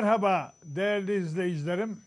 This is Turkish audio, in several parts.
Merhaba değerli izleyicilerim.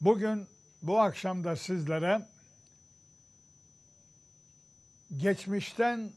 Bugün bu akşam da sizlere geçmişten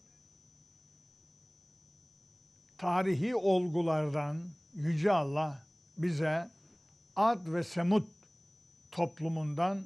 tarihi olgulardan Yüce Allah bize Ad ve Semud toplumundan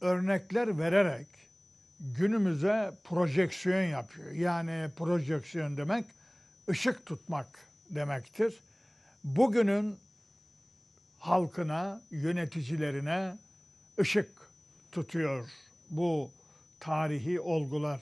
örnekler vererek günümüze projeksiyon yapıyor. Yani projeksiyon demek ışık tutmak demektir. Bugünün halkına, yöneticilerine ışık tutuyor bu tarihi olgular.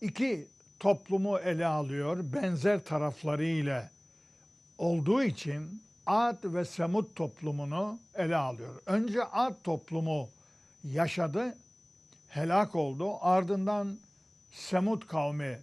İki toplumu ele alıyor benzer tarafları ile olduğu için Ad ve Semud toplumunu ele alıyor. Önce Ad toplumu yaşadı, helak oldu. Ardından Semud kavmi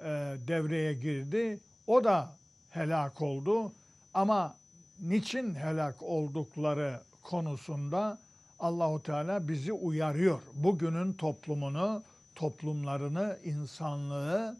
e, devreye girdi. O da helak oldu. Ama niçin helak oldukları konusunda Allahu Teala bizi uyarıyor. Bugünün toplumunu, toplumlarını, insanlığı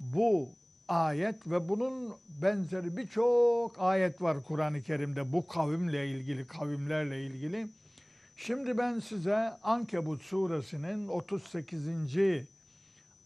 bu ayet ve bunun benzeri birçok ayet var Kur'an-ı Kerim'de bu kavimle ilgili, kavimlerle ilgili. Şimdi ben size Ankebut suresinin 38.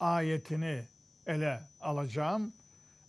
ayetini ele alacağım.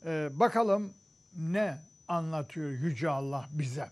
Ee, bakalım ne anlatıyor Yüce Allah bize.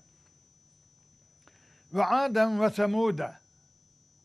Ve Adem ve Semude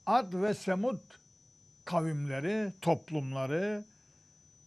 Ad ve Semud kavimleri, toplumları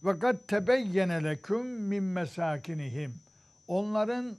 ve kad tebeyyene leküm min mesakinihim. Onların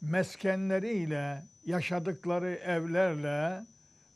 meskenleriyle, yaşadıkları evlerle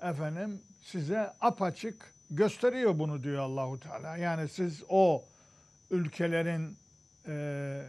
efendim size apaçık gösteriyor bunu diyor Allahu Teala. Yani siz o ülkelerin e,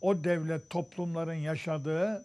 o devlet toplumların yaşadığı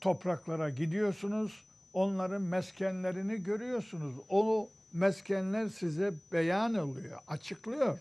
topraklara gidiyorsunuz. Onların meskenlerini görüyorsunuz. O meskenler size beyan oluyor, açıklıyor.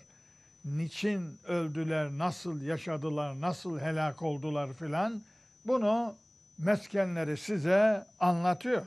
Niçin öldüler, nasıl yaşadılar, nasıl helak oldular filan. Bunu meskenleri size anlatıyor.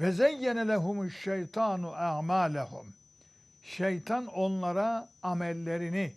Ve zeyyene lehumuş şeytanu a'malehum. Şeytan onlara amellerini,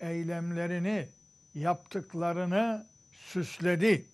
eylemlerini, yaptıklarını süsledi.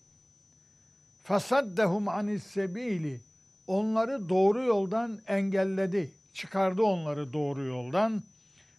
Fasaddehum anis sebili. Onları doğru yoldan engelledi. Çıkardı onları doğru yoldan.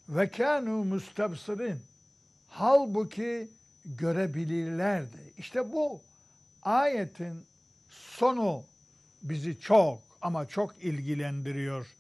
Ve kânû müstebsirin. Halbuki görebilirlerdi. İşte bu ayetin sonu bizi çok ama çok ilgilendiriyor.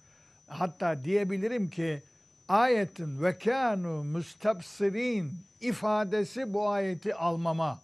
Hatta diyebilirim ki ayetin ve kânû müstebsirin ifadesi bu ayeti almama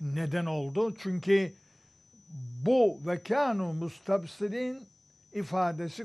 neden oldu. Çünkü bu ve kânû müstebsirin ifadesi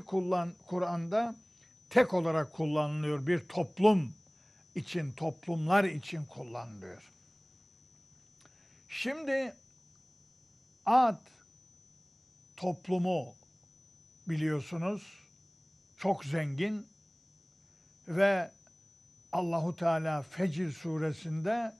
Kur'an'da tek olarak kullanılıyor. Bir toplum için, toplumlar için kullanılıyor. Şimdi Ad toplumu biliyorsunuz çok zengin ve Allahu Teala Fecir suresinde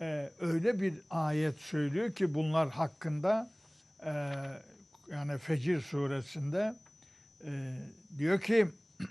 e, öyle bir ayet söylüyor ki bunlar hakkında e, yani Fecir suresinde e, diyor ki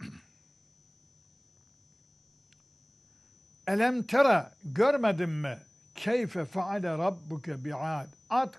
Elem tera görmedin mi? Keyfe faale rabbuke bi'ad. Ad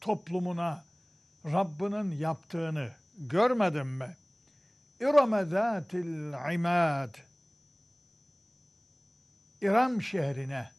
toplumuna Rabbinin yaptığını görmedin mi? İrame zâtil imad. İrem şehrine,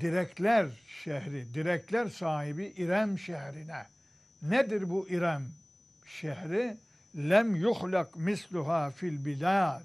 direkler şehri, direkler sahibi İrem şehrine. Nedir bu İrem şehri? Lem yuhlak misluha fil bilad.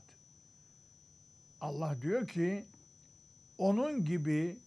Allah diyor ki onun gibi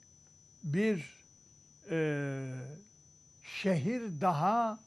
bir e, şehir daha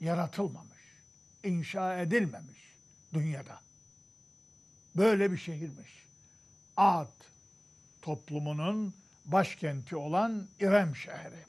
yaratılmamış, inşa edilmemiş dünyada. Böyle bir şehirmiş. Ad toplumunun başkenti olan İrem şehri.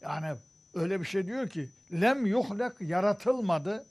Yani öyle bir şey diyor ki lem yuhlak yaratılmadı,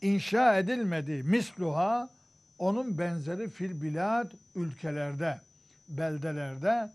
inşa edilmedi misluha onun benzeri fil bilad ülkelerde, beldelerde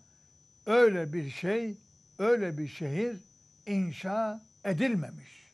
öyle bir şey, öyle bir şehir inşa edilmemiş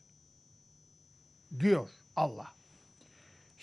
diyor Allah.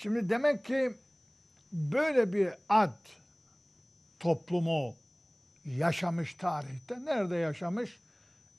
Şimdi demek ki böyle bir ad toplumu yaşamış tarihte. Nerede yaşamış?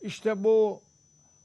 İşte bu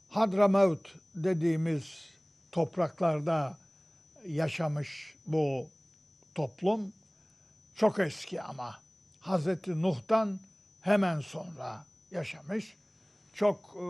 Hadramavt dediğimiz topraklarda yaşamış bu toplum çok eski ama Hazreti Nuh'tan hemen sonra yaşamış. Çok e,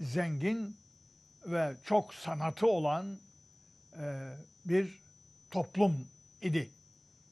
zengin ve çok sanatı olan bir toplum idi.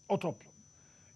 O toplum.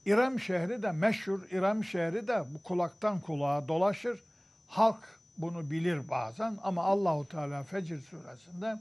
İrem şehri de meşhur, İrem şehri de bu kulaktan kulağa dolaşır. Halk bunu bilir bazen ama Allahu Teala Fecr suresinde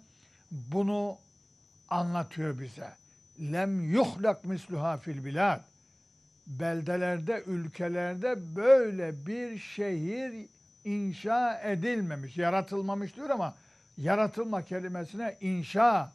bunu anlatıyor bize. Lem yuhlak misluha fil bilad. Beldelerde, ülkelerde böyle bir şehir inşa edilmemiş, yaratılmamış diyor ama yaratılma kelimesine inşa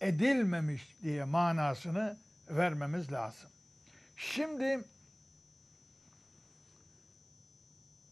edilmemiş diye manasını vermemiz lazım. Şimdi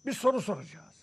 bir soru soracağız.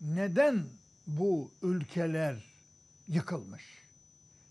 Neden bu ülkeler yıkılmış,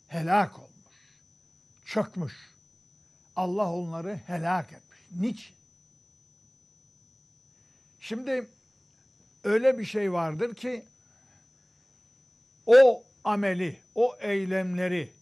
helak olmuş, çökmüş? Allah onları helak etmiş. Niçin? Şimdi öyle bir şey vardır ki o ameli, o eylemleri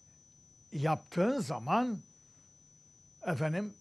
yaptığın zaman efendim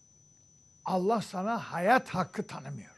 Allah sana hayat hakkı tanımıyor.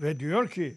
Ve diyor ki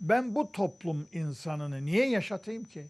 ben bu toplum insanını niye yaşatayım ki?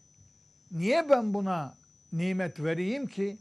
Niye ben buna nimet vereyim ki?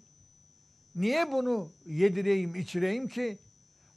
Niye bunu yedireyim, içireyim ki?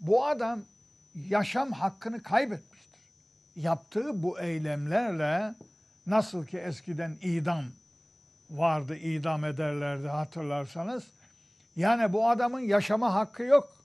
Bu adam yaşam hakkını kaybetmiştir. Yaptığı bu eylemlerle nasıl ki eskiden idam vardı, idam ederlerdi hatırlarsanız. Yani bu adamın yaşama hakkı yok.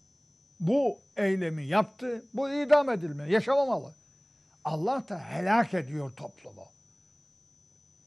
Bu eylemi yaptı, bu idam edilme, yaşamamalı. Allah da helak ediyor toplumu.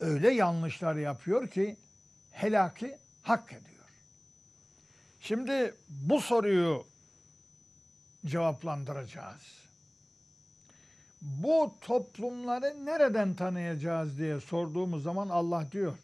Öyle yanlışlar yapıyor ki helaki hak ediyor. Şimdi bu soruyu cevaplandıracağız. Bu toplumları nereden tanıyacağız diye sorduğumuz zaman Allah diyor.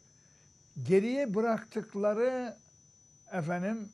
Geriye bıraktıkları efendim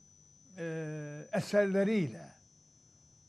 e, eserleriyle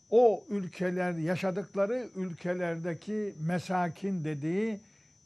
o ülkeler yaşadıkları ülkelerdeki mesakin dediği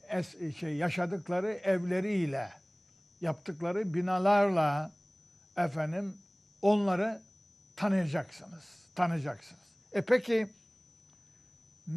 es, şey yaşadıkları evleriyle yaptıkları binalarla efendim onları tanıyacaksınız. Tanıyacaksınız. E peki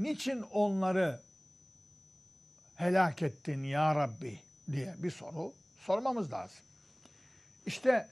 niçin onları helak ettin ya Rabbi diye bir soru sormamız lazım. İşte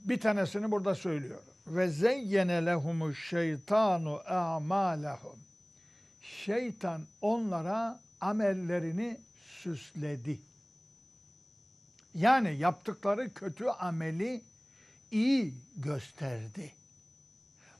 bir tanesini burada söylüyor. Ve zeyyene lehumu şeytanu a'malahum. Şeytan onlara amellerini süsledi. Yani yaptıkları kötü ameli iyi gösterdi.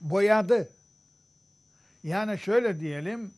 Boyadı. Yani şöyle diyelim,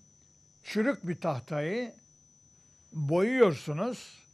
çürük bir tahtayı boyuyorsunuz,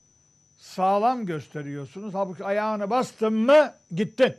sağlam gösteriyorsunuz. Halbuki ayağını bastın mı gittin.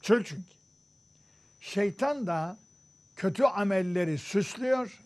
Çürük çünkü. Şeytan da kötü amelleri süslüyor,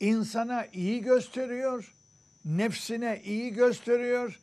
insana iyi gösteriyor, nefsine iyi gösteriyor.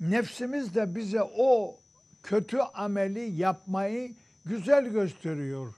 Nefsimiz de bize o kötü ameli yapmayı güzel gösteriyor.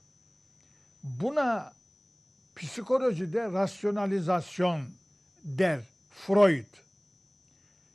Buna psikolojide rasyonalizasyon der Freud.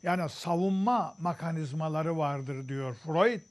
Yani savunma mekanizmaları vardır diyor Freud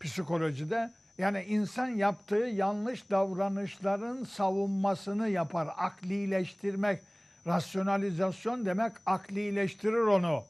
psikolojide. Yani insan yaptığı yanlış davranışların savunmasını yapar. Aklileştirmek, rasyonalizasyon demek aklileştirir onu.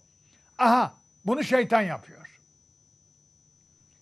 Aha bunu şeytan yapıyor.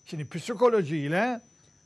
Şimdi psikolojiyle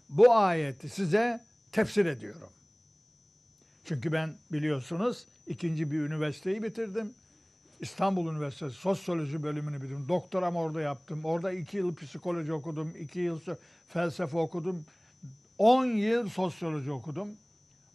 bu ayeti size tefsir ediyorum. Çünkü ben biliyorsunuz ikinci bir üniversiteyi bitirdim. İstanbul Üniversitesi Sosyoloji bölümünü bitirdim. Doktoram orada yaptım. Orada iki yıl psikoloji okudum. iki yıl felsefe okudum. On yıl sosyoloji okudum.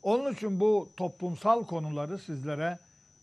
Onun için bu toplumsal konuları sizlere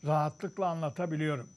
rahatlıkla anlatabiliyorum.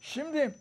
Şimdi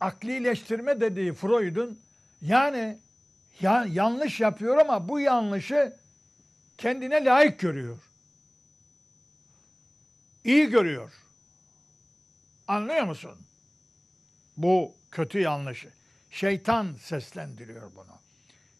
aklileştirme dediği Freud'un yani ya, yanlış yapıyor ama bu yanlışı kendine layık görüyor. İyi görüyor. Anlıyor musun? Bu kötü yanlışı. Şeytan seslendiriyor bunu.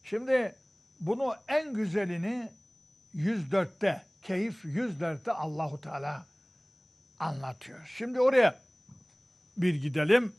Şimdi bunu en güzelini 104'te, Keyif 104'te Allahu Teala anlatıyor. Şimdi oraya bir gidelim.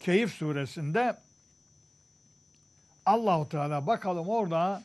Keyif suresinde Allahu Teala bakalım orada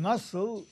nasıl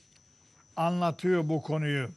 anlatıyor bu konuyu.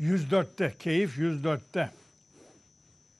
104'te, Keyif 104'te.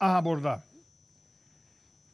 Aha burada.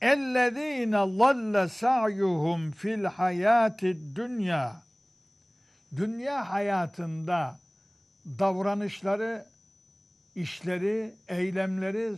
اَلَّذ۪ينَ ضَلَّ سَعْيُهُمْ fil hayati dünya. Dünya hayatında davranışları, işleri, eylemleri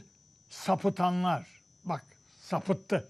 sapıtanlar. Bak sapıttı.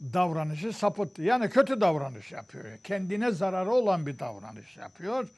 Davranışı sapıttı. Yani kötü davranış yapıyor. Kendine zararı olan bir davranış yapıyor.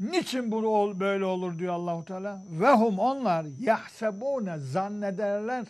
Niçin bu böyle olur diyor Allahu Teala? Ve hum onlar yahsebune zannederler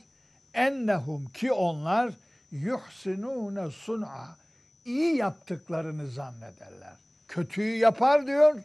ennehum ki onlar yuhsinune sun'a iyi yaptıklarını zannederler. Kötüyü yapar diyor.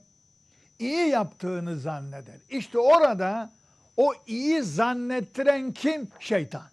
iyi yaptığını zanneder. İşte orada o iyi zannettiren kim? Şeytan.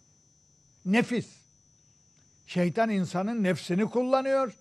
Nefis. Şeytan insanın nefsini kullanıyor.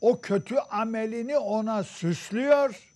O kötü amelini ona süslüyor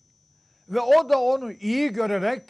ve o da onu iyi görerek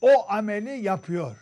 o ameli yapıyor.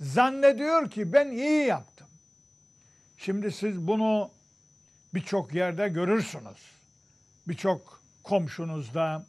Zannediyor ki ben iyi yaptım. Şimdi siz bunu birçok yerde görürsünüz. Birçok komşunuzda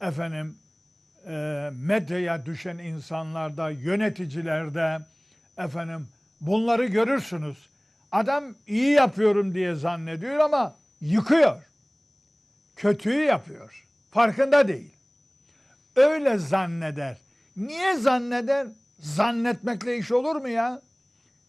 efendim e, medyaya düşen insanlarda, yöneticilerde efendim bunları görürsünüz. Adam iyi yapıyorum diye zannediyor ama yıkıyor. Kötüyü yapıyor. Farkında değil. Öyle zanneder. Niye zanneder? Zannetmekle iş olur mu ya?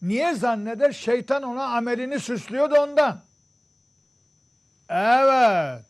Niye zanneder? Şeytan ona amelini süslüyor da ondan. Evet.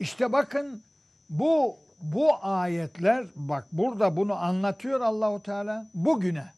İşte bakın bu bu ayetler bak burada bunu anlatıyor Allahu Teala bugüne.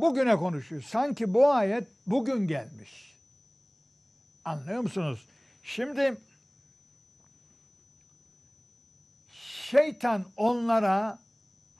Bugüne konuşuyor. Sanki bu ayet bugün gelmiş. Anlıyor musunuz? Şimdi şeytan onlara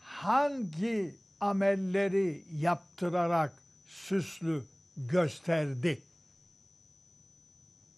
hangi amelleri yaptırarak süslü gösterdi?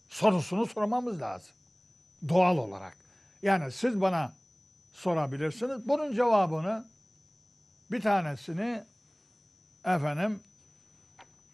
Sorusunu sormamız lazım. Doğal olarak. Yani siz bana sorabilirsiniz. Bunun cevabını bir tanesini efendim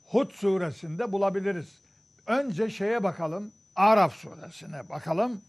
Hud suresinde bulabiliriz. Önce şeye bakalım. Araf suresine bakalım.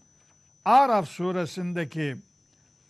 Araf suresindeki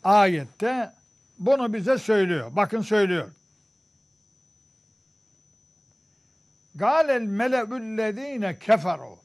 ayette bunu bize söylüyor. Bakın söylüyor. Galel mele'üllezine keferu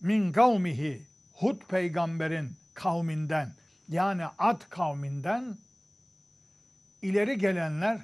min kavmihi Hud peygamberin kavminden yani Ad kavminden ileri gelenler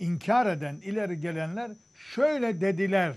inkar eden ileri gelenler şöyle dediler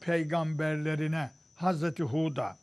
peygamberlerine Hazreti Hud'a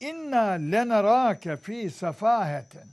İnna lenerake fi sefahetin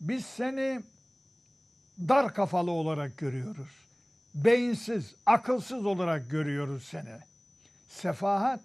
biz seni dar kafalı olarak görüyoruz. Beyinsiz, akılsız olarak görüyoruz seni. Sefahat,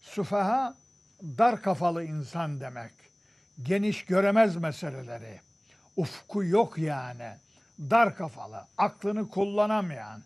sufaha, dar kafalı insan demek. Geniş göremez meseleleri. Ufku yok yani. Dar kafalı, aklını kullanamayan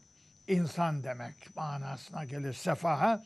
insan demek manasına gelir sefaha.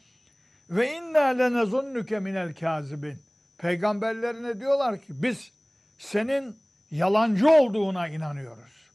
Ve inna lenezunnuke minel kazibin. Peygamberlerine diyorlar ki biz senin yalancı olduğuna inanıyoruz.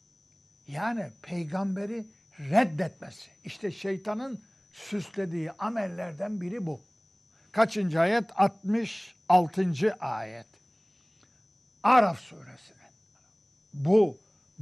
Yani peygamberi reddetmesi. İşte şeytanın süslediği amellerden biri bu. Kaçıncı ayet? 66. ayet. Araf suresinin. Bu,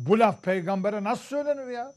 bu laf peygambere nasıl söylenir ya?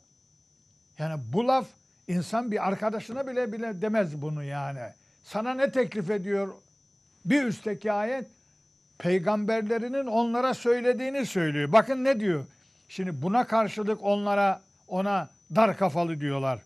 Yani bu laf insan bir arkadaşına bile bile demez bunu yani. Sana ne teklif ediyor? Bir üstteki ayet peygamberlerinin onlara söylediğini söylüyor. Bakın ne diyor? Şimdi buna karşılık onlara ona dar kafalı diyorlar.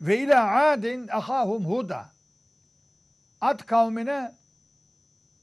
Ve ila adin ahahum huda. Ad kavmine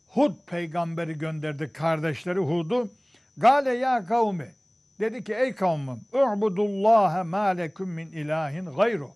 Hud peygamberi gönderdi kardeşleri Hud'u. Gale ya kavmi. Dedi ki ey kavmim u'budullaha ma lekum min ilahin gayru.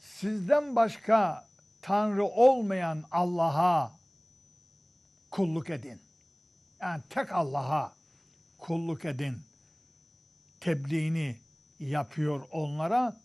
Sizden başka tanrı olmayan Allah'a kulluk edin. Yani tek Allah'a kulluk edin. Tebliğini yapıyor onlara.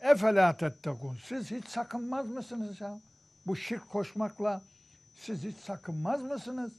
Efela tettekun. Siz hiç sakınmaz mısınız ya? bu şirk koşmakla siz hiç sakınmaz mısınız?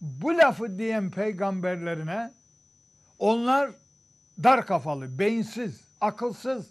Bu lafı diyen peygamberlerine onlar dar kafalı, beyinsiz, akılsız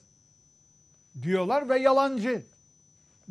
diyorlar ve yalancı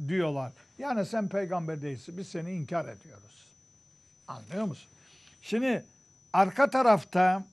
diyorlar. Yani sen peygamber değilsin, biz seni inkar ediyoruz. Anlıyor musun? Şimdi arka tarafta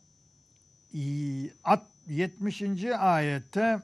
i- at- 70. ayette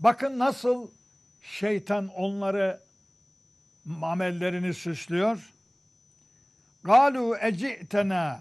bakın nasıl şeytan onları amellerini süslüyor. Galu eci'tena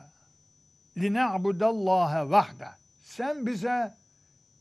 lina'budallaha vahde. Sen bize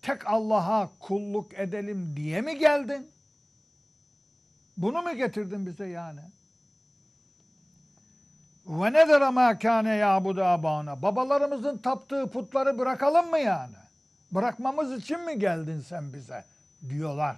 tek Allah'a kulluk edelim diye mi geldin? Bunu mu getirdin bize yani? Ve nedere ma kâne ya'budu abâna. Babalarımızın taptığı putları bırakalım mı yani? Bırakmamız için mi geldin sen bize? Diyorlar.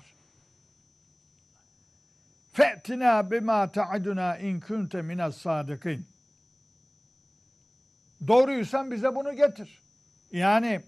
Fe'tina bima ta'iduna in kunte minas sadikin. Doğruysan bize bunu getir. Yani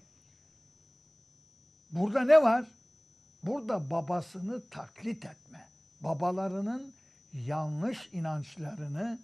burada ne var? Burada babasını taklit etme. Babalarının yanlış inançlarını,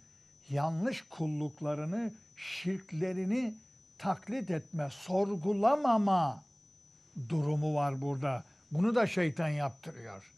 yanlış kulluklarını, şirklerini taklit etme, sorgulamama durumu var burada. Bunu da şeytan yaptırıyor.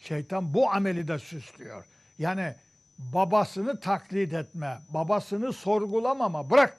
Şeytan bu ameli de süslüyor. Yani babasını taklit etme, babasını sorgulamama, bırak,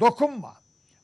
dokunma.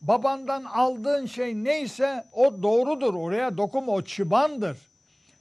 Babandan aldığın şey neyse o doğrudur, oraya dokunma, o çıbandır.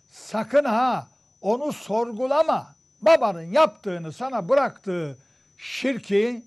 Sakın ha onu sorgulama. Babanın yaptığını sana bıraktığı şirki,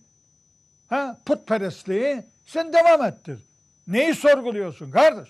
ha, putperestliği sen devam ettir. Neyi sorguluyorsun kardeş?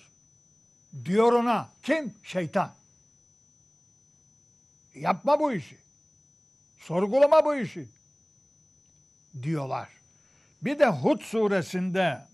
Diyor ona. Kim? Şeytan. Yapma bu işi. Sorgulama bu işi. Diyorlar. Bir de Hud suresinde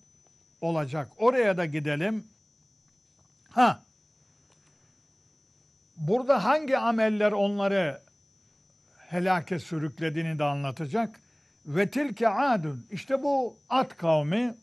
olacak. Oraya da gidelim. Ha. Burada hangi ameller onları helake sürüklediğini de anlatacak. Ve tilke adun. İşte bu at kavmi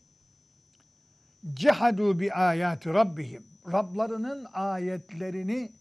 cehadu bi ayati rabbihim. Rablarının ayetlerini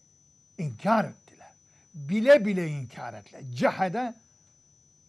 inkar ettiler. Bile bile inkar ettiler. Cehade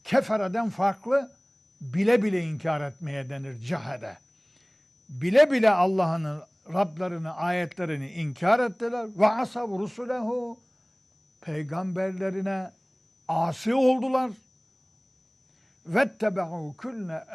kefereden farklı bile bile inkar etmeye denir cehade. Bile bile Allah'ın Rablarını, ayetlerini inkar ettiler. Ve asav rusulehu peygamberlerine asi oldular. Vettebe'u külle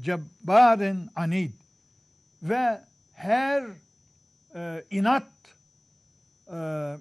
cebbarin anid ve her e, inat e,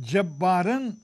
cebbarın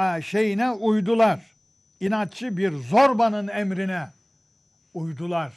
e, şeyine uydular. İnatçı bir zorbanın emrine uydular.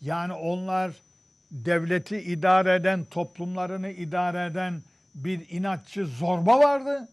Yani onlar devleti idare eden, toplumlarını idare eden bir inatçı zorba vardı.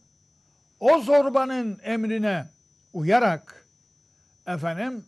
O zorbanın emrine uyarak efendim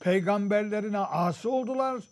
peygamberlerine asi oldular.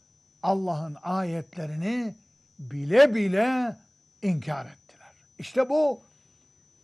Allah'ın ayetlerini bile bile inkar ettiler. İşte bu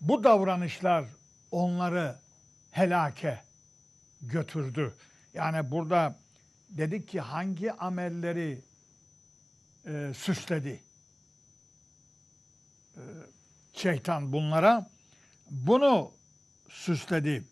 bu davranışlar onları helake götürdü. Yani burada dedik ki hangi amelleri e, süsledi e, şeytan bunlara bunu süsledi.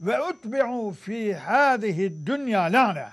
Ve utbi'u fi hadihi dünya lane.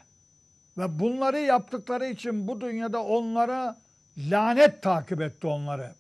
Ve bunları yaptıkları için bu dünyada onlara lanet takip etti onları.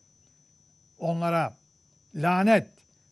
Onlara lanet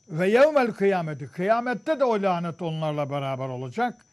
ve yevmel kıyameti kıyamette de o lanet onlarla beraber olacak.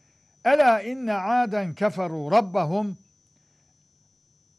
Ela inne aden keferu rabbahum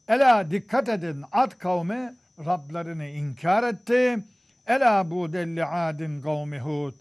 Ela dikkat edin Ad kavmi Rablarını inkar etti. Ela bu delli adin kavmi Hud.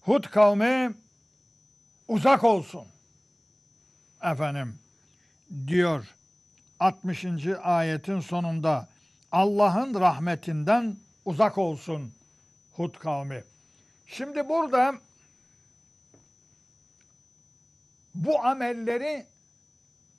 Hud kavmi uzak olsun. Efendim diyor 60. ayetin sonunda Allah'ın rahmetinden uzak olsun Hud kavmi. Şimdi burada bu amelleri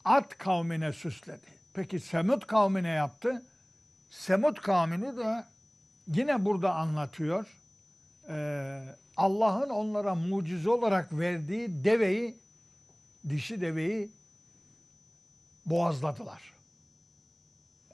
Ad kavmine süsledi. Peki Semud kavmi ne yaptı? Semud kavmini de yine burada anlatıyor. Ee, Allah'ın onlara mucize olarak verdiği deveyi, dişi deveyi boğazladılar.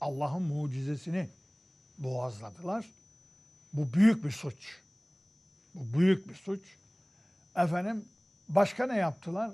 Allah'ın mucizesini boğazladılar. Bu büyük bir suç. Bu büyük bir suç. Efendim başka ne yaptılar?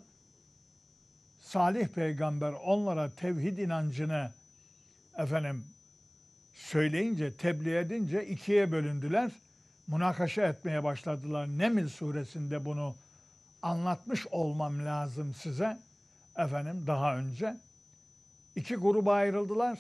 Salih peygamber onlara tevhid inancını efendim söyleyince, tebliğ edince ikiye bölündüler. Münakaşa etmeye başladılar. Neml suresinde bunu anlatmış olmam lazım size. Efendim daha önce. iki gruba ayrıldılar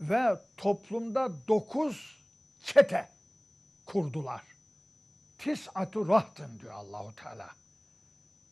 ve toplumda dokuz çete kurdular. Tis'atu rahtın diyor Allahu Teala.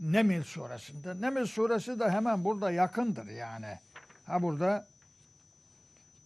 Neml suresinde. Neml suresi de hemen burada yakındır yani. Ha burada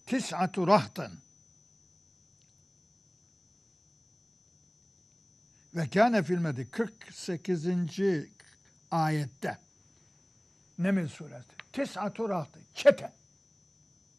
Tis'atu rahtın. Ve kâne filmedi 48. ayette. Neml suresi. Tis'atu rahtın. Çete.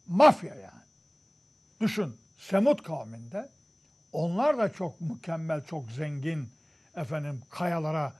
Mafya yani. Düşün Semut kavminde onlar da çok mükemmel, çok zengin efendim kayalara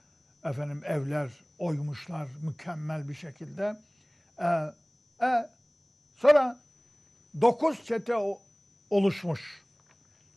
efendim evler oymuşlar mükemmel bir şekilde. Ee, e, sonra dokuz çete oluşmuş.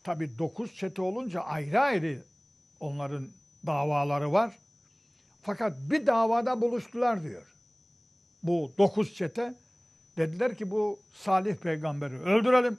Tabi dokuz çete olunca ayrı ayrı onların davaları var. Fakat bir davada buluştular diyor. Bu dokuz çete dediler ki bu Salih peygamberi öldürelim.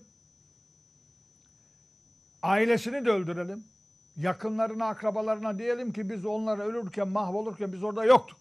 Ailesini de öldürelim. Yakınlarına, akrabalarına diyelim ki biz onlar ölürken, mahvolurken biz orada yoktuk.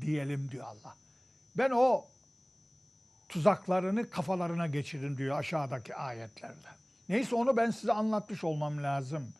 Diyelim diyor Allah. Ben o tuzaklarını kafalarına geçirin diyor aşağıdaki ayetlerde. Neyse onu ben size anlatmış olmam lazım.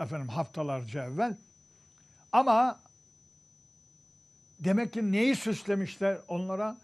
Efendim haftalarca evvel. Ama demek ki neyi süslemişler onlara?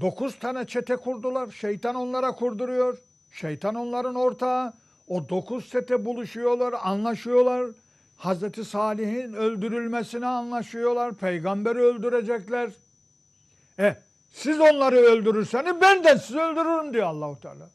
Dokuz tane çete kurdular. Şeytan onlara kurduruyor. Şeytan onların ortağı. O dokuz çete buluşuyorlar, anlaşıyorlar. Hazreti Salih'in öldürülmesine anlaşıyorlar. Peygamberi öldürecekler. E, siz onları öldürürseniz ben de sizi öldürürüm diyor Allahu Teala.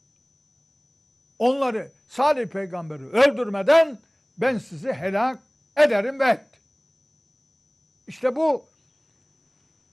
Onları Salih peygamberi öldürmeden ben sizi helak ederim ve et. İşte bu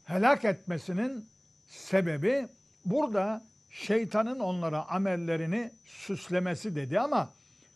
helak etmesinin sebebi burada şeytanın onlara amellerini süslemesi dedi ama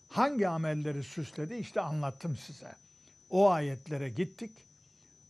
hangi amelleri süsledi işte anlattım size. O ayetlere gittik.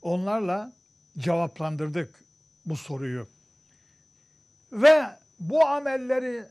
Onlarla cevaplandırdık bu soruyu. Ve bu amelleri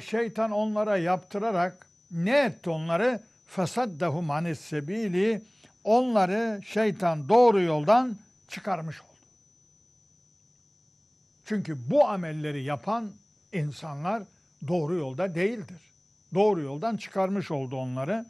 şeytan onlara yaptırarak ne etti onları? Fesaddahum anis sebili onları şeytan doğru yoldan çıkarmış oldu. Çünkü bu amelleri yapan insanlar doğru yolda değildir. Doğru yoldan çıkarmış oldu onları.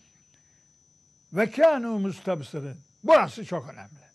Ve kânû mustabsırın. Burası çok önemli.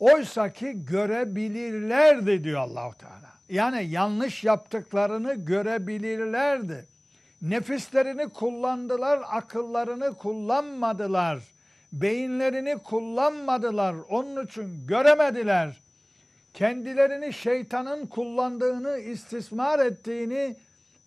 Oysa ki görebilirlerdi diyor Allahu Teala. Yani yanlış yaptıklarını görebilirlerdi. Nefislerini kullandılar, akıllarını kullanmadılar. Beyinlerini kullanmadılar. Onun için göremediler. Kendilerini şeytanın kullandığını, istismar ettiğini,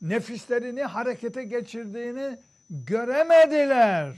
nefislerini harekete geçirdiğini göremediler.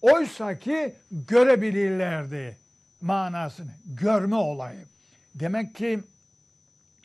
Oysa ki görebilirlerdi manasını. Görme olayı. Demek ki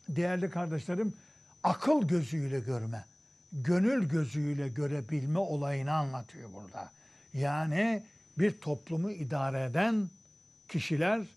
değerli kardeşlerim akıl gözüyle görme, gönül gözüyle görebilme olayını anlatıyor burada. Yani bir toplumu idare eden kişiler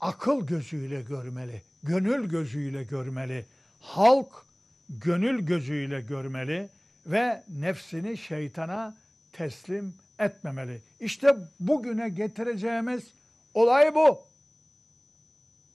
akıl gözüyle görmeli, gönül gözüyle görmeli. Halk gönül gözüyle görmeli ve nefsini şeytana teslim etmemeli. İşte bugüne getireceğimiz olay bu.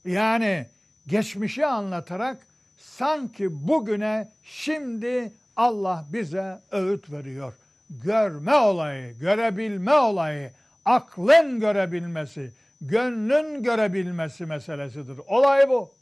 Yani geçmişi anlatarak sanki bugüne şimdi Allah bize öğüt veriyor. Görme olayı, görebilme olayı, aklın görebilmesi, gönlün görebilmesi meselesidir. Olay bu.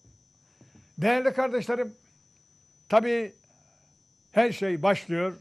Değerli kardeşlerim, tabii her şey başlıyor,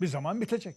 bir zaman bitecek.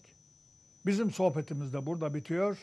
Bizim sohbetimiz de burada bitiyor.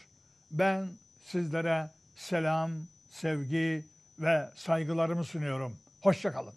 Ben sizlere selam, sevgi ve saygılarımı sunuyorum. Hoşçakalın.